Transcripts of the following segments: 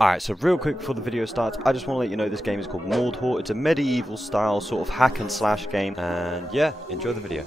Alright, so real quick before the video starts, I just want to let you know this game is called Mordhau. It's a medieval style sort of hack and slash game. And yeah, enjoy the video.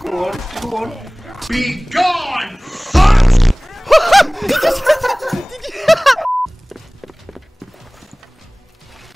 Go on, go on. Be gone!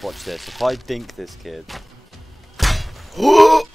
Watch this. If I dink this kid.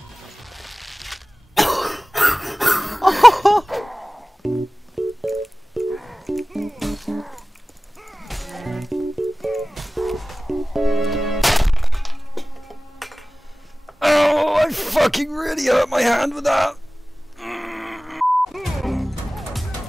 fucking really hurt my hand with that.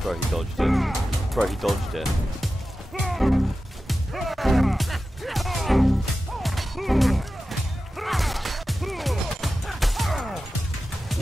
Bro, he dodged it. Bro, he dodged it.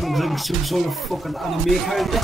Dan ben ik sowieso een fucking anime-character.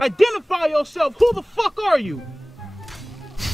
Identify yourself. Who the fuck are you?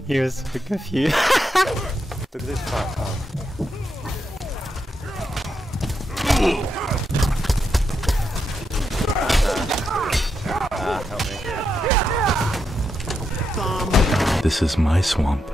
He was so confused. Look at this fat cunt. Ah, help me. This is my swamp.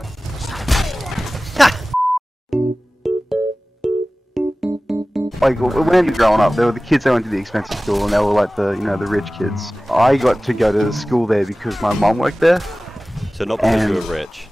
like when you were growing up, there were the kids that went to the expensive school, and they were like the you know the rich kids. I got to go to the school there because my mom worked there, So not because you're rich.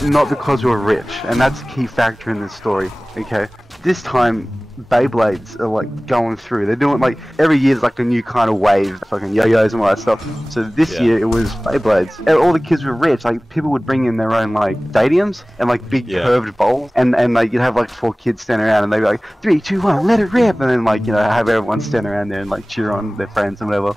not because you're rich, and that's a key factor in this story. Okay, this time Beyblades are like going through. They're doing like every year there's like a new kind of wave, fucking yo-yos and all that stuff. So this Yeah. year it was Beyblades. And all the kids were rich. Like people would bring in their own like stadiums and like big Yeah. curved bowls, and and like you'd have like four kids standing around, and they'd be like three, two, one, let it rip, and then like you know have everyone stand around there and like cheer on their friends and whatever.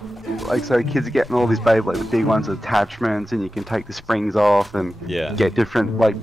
Like so, kids are getting all these Beyblades, the big ones with attachments, and you can take the springs off and Yeah. get different like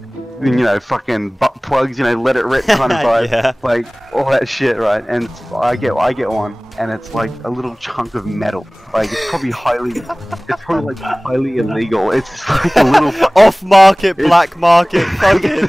you know fucking butt plugs, you know, let it rip kind of vibe, Yeah. like all that shit, right? And I get I get one, and it's like a little chunk of metal. Like it's probably highly, it's probably like highly illegal. It's like a little. Off market, black market, fucking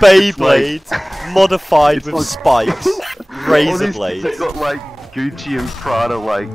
Beyblades, modified with like- spikes, razor blades. that got like Gucci and Prada like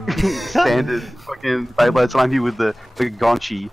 standard fucking Beyblades. and I'm here with the the Gonchi.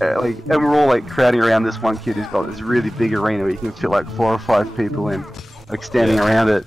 Uh, like, and we're all like crowding around this one kid who's got this really big arena where you can fit like four or five people in, like standing Yeah. around it.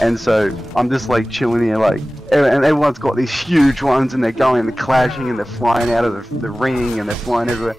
And so I'm just like chilling here, like, and everyone's got these huge ones, and they're going, and they're clashing, and they're flying out of the, the ring, and they're flying everywhere.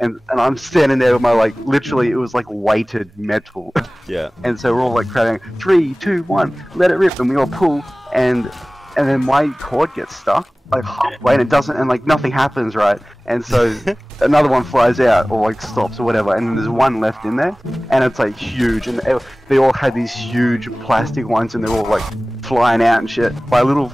And and I'm standing there with my like, literally, it was like weighted metal. Yeah. And so we're all like crowding, three, two, one, let it rip, and we all pull, and and then my cord gets stuck like halfway, and it doesn't, and like nothing happens, right? And so another one flies out or like stops or whatever, and then there's one left in there, and it's like huge, and they- they all had these huge plastic ones, and they're all like flying out and shit. My little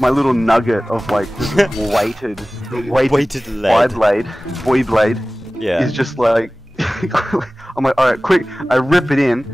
my little nugget of like this weighted weighted, Weighted lead. blade, boy blade Yeah. is just like I'm like, all right, quick. I rip it in,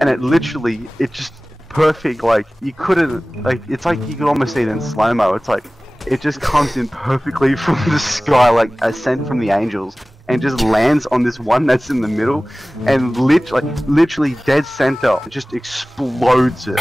and it literally, it just perfect. Like you couldn't, like it's like you could almost see it in slow mo. It's like it just comes in perfectly from the sky, like a sent from the angels, and just lands on this one that's in the middle, and literally, literally dead center, just explodes it.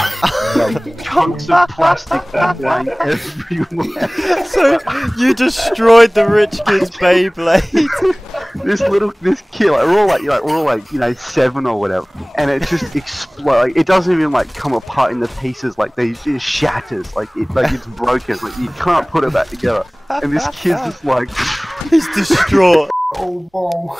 like chunks of plastic are flying everywhere. So you destroyed the rich kid's Beyblade. This little this kid like we're all like, like we're all like you know seven or whatever and it just explodes like, it doesn't even like come apart into pieces like they it just shatters like it like it's broken like you can't put it back together and this kid's just like He's distraught. Oh, wow.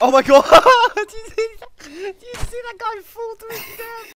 Oh my god! do, you see, do you see that guy fall to his death?